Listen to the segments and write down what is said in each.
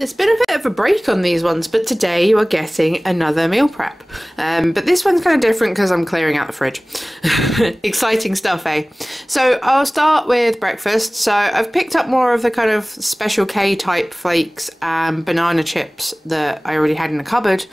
It's been a bit of a break on these ones, but today you are getting another meal prep. Um, but this one's kind of different because I'm clearing out the fridge. Exciting stuff, eh? So I'll start with breakfast. So I've picked up more of the kind of Special K type flakes and banana chips that I already had in the cupboard.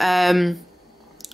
Um,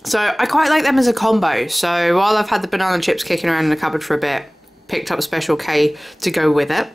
so I quite like them as a combo. So while I've had the banana chips kicking around in the cupboard for a bit, picked up Special K to go with it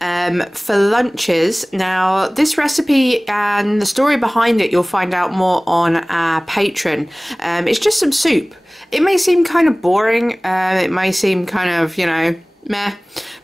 um, for lunches. Now, this recipe and the story behind it, you'll find out more on our Patreon. Um, it's just some soup. It may seem kind of boring, uh, it may seem kind of, you know, meh,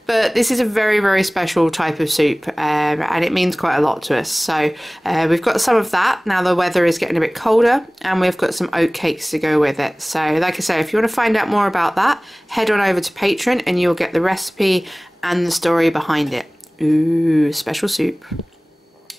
but this is a very, very special type of soup um, and it means quite a lot to us. So, uh, we've got some of that. Now, the weather is getting a bit colder and we've got some oat cakes to go with it. So, like I say, if you want to find out more about that, head on over to Patreon and you'll get the recipe and the story behind it. Ooh, special soup.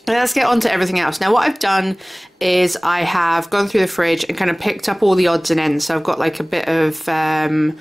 Let's get on to everything else. Now, what I've done is I have gone through the fridge and kind of picked up all the odds and ends. So I've got like a bit of um,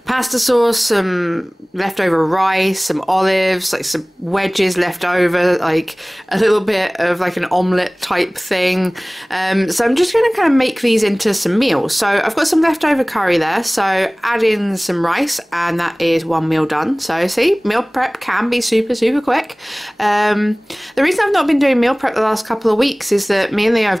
pasta sauce, some leftover rice, some olives, like some wedges left over, like a little bit of like an omelette type thing. Um, so I'm just going to kind of make these into some meals. So I've got some leftover curry there. So add in some rice and that is one meal done. So see, meal prep can be super, super quick. Um, the reason I've not been doing meal prep the last couple of weeks is that mainly I've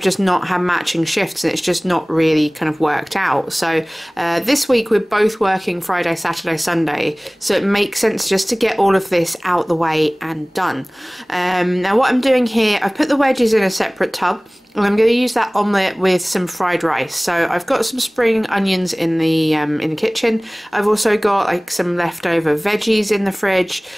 just not had matching shifts and it's just not really kind of worked out. So uh, this week we're both working Friday Friday, Saturday, Sunday. So it makes sense just to get all of this out the way and done. Um, now what I'm doing here, I've put the wedges in a separate tub. And I'm going to use that omelette with some fried rice. So I've got some spring onions in the um, in the kitchen. I've also got like some leftover veggies in the fridge.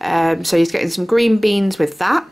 Um, so he's getting some green beans with that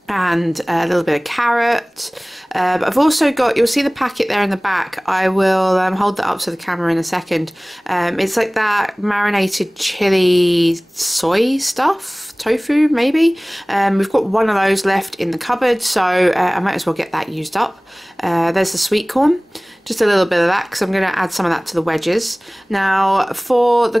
and a little bit of carrot. Um, I've also got, you'll see the packet there in the back. I will um, hold that up to the camera in a second. Um, it's like that marinated chili soy stuff, tofu maybe. Um, we've got one of those left in the cupboard, so uh, I might as well get that used up. Uh, there's the sweet corn just a little bit of that because I'm going to add some of that to the wedges. Now for the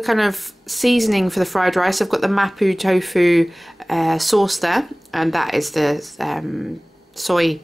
kind of seasoning for the fried rice, I've got the Mapo tofu uh, sauce there and that is the um, soy.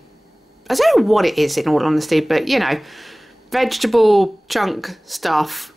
I don't know what it is in all honesty, but you know, vegetable chunk stuff.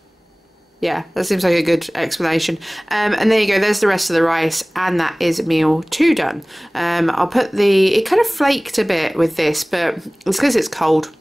Yeah, that seems like a good explanation. Um, and there you go, there's the rest of the rice, and that is meal two done. Um, I'll put the, it kind of flaked a bit with this, but it's because it's cold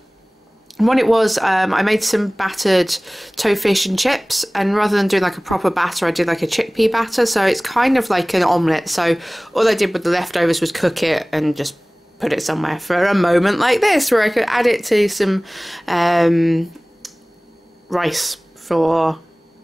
what it was, um, I made some battered tofu fish and chips, and rather than doing like a proper batter, I did like a chickpea batter. So it's kind of like an omelette. So all I did with the leftovers was cook it and just put it somewhere for a moment like this, where I could add it to some um, rice for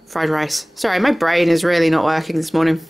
fried rice. Sorry, my brain is really not working this morning.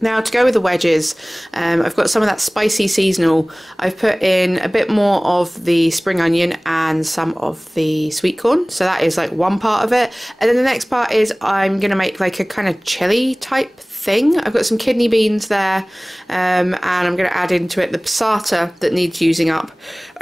Now to go with the wedges, um, I've got some of that spicy seasonal. I've put in a bit more of the spring onion and some of the sweet corn. So that is like one part of it. And then the next part is I'm going to make like a kind of chili type thing. I've got some kidney beans there um, and I'm going to add into it the passata that needs using up.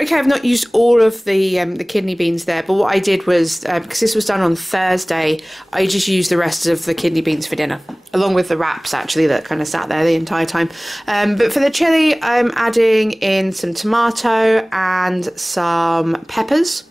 Okay, I've not used all of the um, the kidney beans there, but what I did was, uh, because this was done on Thursday, I just used the rest of the kidney beans for dinner, along with the wraps actually that kind of sat there the entire time. Um, but for the chili, I'm adding in some tomato and some peppers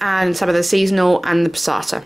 and some of the seasonal and the passata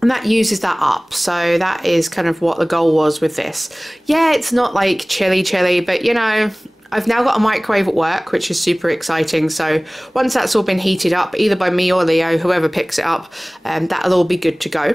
and that uses that up so that is kind of what the goal was with this yeah it's not like chili chili but you know I've now got a microwave at work, which is super exciting. So once that's all been heated up, either by me or Leo, whoever picks it up, um, that'll all be good to go.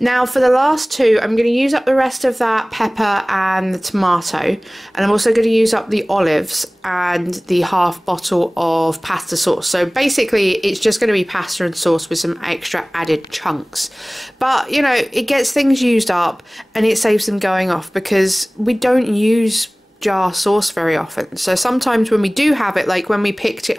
Now for the last two, I'm going to use up the rest of that pepper and the tomato. And I'm also going to use up the olives and the half bottle of pasta sauce. So basically it's just going to be pasta and sauce with some extra added chunks. But you know, it gets things used up and it saves them going off because we don't use jar sauce very often. So sometimes when we do have it, like when we picked it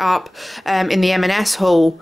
up um, in the M&S haul,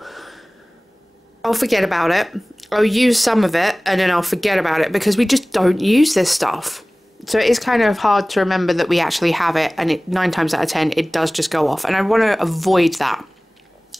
I'll forget about it I'll use some of it and then I'll forget about it because we just don't use this stuff. So it is kind of hard to remember that we actually have it and it nine times out of ten it does just go off and I want to avoid that.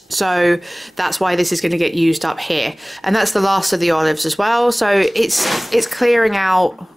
So that's why this is going to get used up here. And that's the last of the olives as well. So it's it's clearing out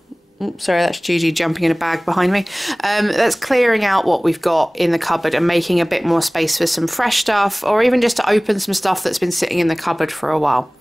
sorry, that's Gigi jumping in a bag behind me. Um, that's clearing out what we've got in the cupboard and making a bit more space for some fresh stuff or even just to open some stuff that's been sitting in the cupboard for a while.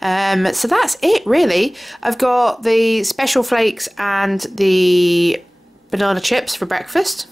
Um, so that's it really. I've got the special flakes and the banana chips for breakfast.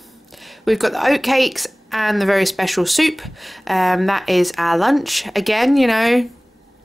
We've got the oat cakes and the very special soup. Um, that is our lunch. Again, you know,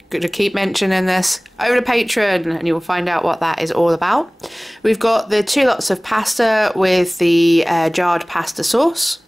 good to keep mentioning this over to Patreon and you'll find out what that is all about. We've got the two lots of pasta with the uh, jarred pasta sauce.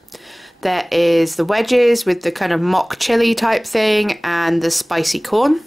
There is the wedges with the kind of mock chili type thing and the spicy corn.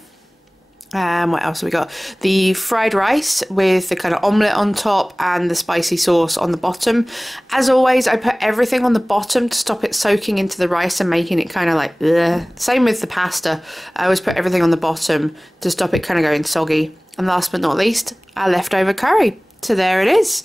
Um, what else have we got? The fried rice with the kind of omelette on top and the spicy sauce on the bottom. As always, I put everything on the bottom to stop it soaking into the rice and making it kind of like ugh. Same with the pasta. I always put everything on the bottom to stop it kind of going soggy. And last but not least, our leftover curry. So there it is.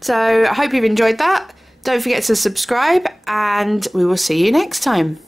So I hope you've enjoyed that. Don't forget to subscribe and we will see you next time.